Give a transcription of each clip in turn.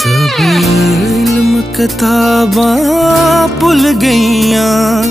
ਸਭ ਇਲਮ ਕਿਤਾਬਾਂ ਭੁੱਲ ਗਈਆਂ।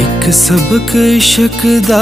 ਇੱਕ ਸਬਕ ਇਸ਼ਕ ਦਾ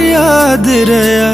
ਯਾਦ ਰਿਹਾ,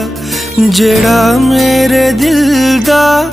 ਜਿਹੜਾ ਮੇਰੇ ਦਿਲ ਦਾ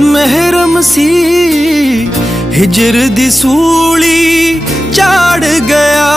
ਮਹਿਰਮ ਸੀ। ਹਿਜਰ ਦੀ ਸੂਲੀ ਝਾੜ ਗਿਆ,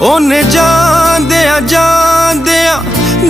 ਉਹਨੇ ਜਾਂਦਿਆਂ ਜਾਂਦਿਆਂ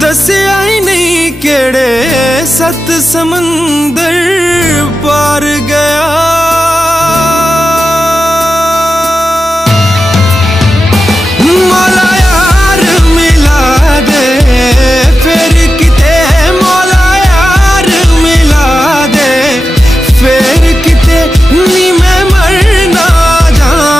ਦੱਸਿਆ ਹੀ ਨਹੀਂ ਕਿਹੜੇ ਸਤ ਸਮੁੰਦਰ ਪਾਰ।